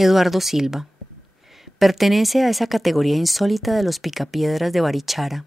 Eduardo Silva. Pertenece a esa categoría insólita de los picapiedras de Barichara,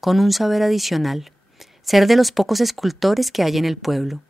con un saber adicional, ser de los pocos escultores que hay en el pueblo.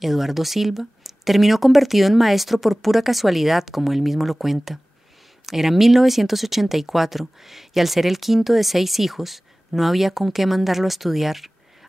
Eduardo Silva terminó convertido en maestro por pura casualidad, como él mismo lo cuenta. Era 1984 y al ser el quinto de seis hijos, no había con qué mandarlo a estudiar,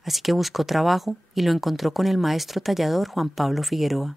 así que buscó trabajo y lo encontró con el maestro tallador Juan Pablo Figueroa.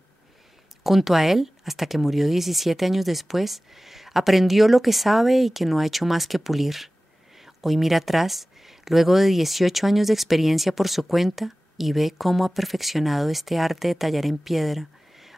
Junto a él, hasta que murió 17 años después, aprendió lo que sabe y que no ha hecho más que pulir. Hoy mira atrás, luego de 18 años de experiencia por su cuenta, y ve cómo ha perfeccionado este arte de tallar en piedra,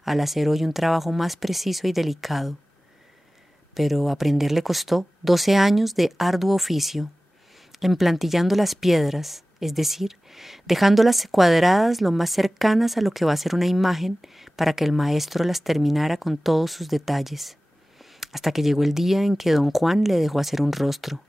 al hacer hoy un trabajo más preciso y delicado. Pero aprender le costó 12 años de arduo oficio, emplantillando las piedras, es decir, dejándolas cuadradas lo más cercanas a lo que va a ser una imagen para que el maestro las terminara con todos sus detalles, hasta que llegó el día en que don Juan le dejó hacer un rostro.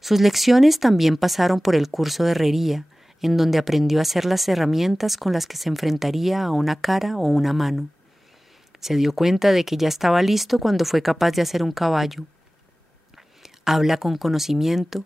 Sus lecciones también pasaron por el curso de herrería, en donde aprendió a hacer las herramientas con las que se enfrentaría a una cara o una mano. Se dio cuenta de que ya estaba listo cuando fue capaz de hacer un caballo. Habla con conocimiento,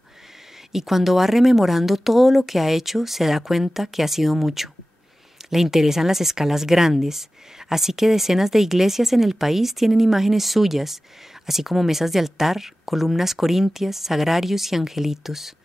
y cuando va rememorando todo lo que ha hecho se da cuenta que ha sido mucho. Le interesan las escalas grandes, así que decenas de iglesias en el país tienen imágenes suyas, así como mesas de altar, columnas corintias, sagrarios y angelitos.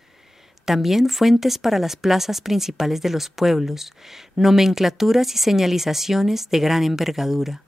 También fuentes para las plazas principales de los pueblos, nomenclaturas y señalizaciones de gran envergadura.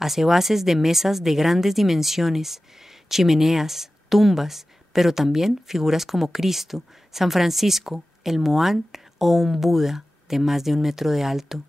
Hace bases de mesas de grandes dimensiones, chimeneas, tumbas, pero también figuras como Cristo, San Francisco, el Moán o un Buda de más de un metro de alto.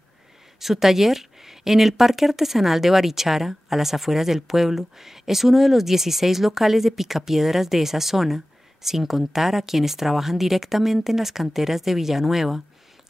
Su taller, en el Parque Artesanal de Barichara, a las afueras del pueblo, es uno de los 16 locales de picapiedras de esa zona, sin contar a quienes trabajan directamente en las canteras de Villanueva,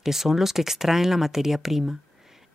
que son los que extraen la materia prima.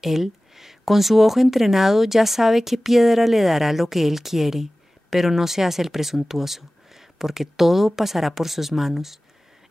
Él, con su ojo entrenado, ya sabe qué piedra le dará lo que él quiere, pero no se hace el presuntuoso porque todo pasará por sus manos,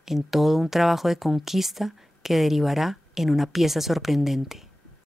en todo un trabajo de conquista que derivará en una pieza sorprendente.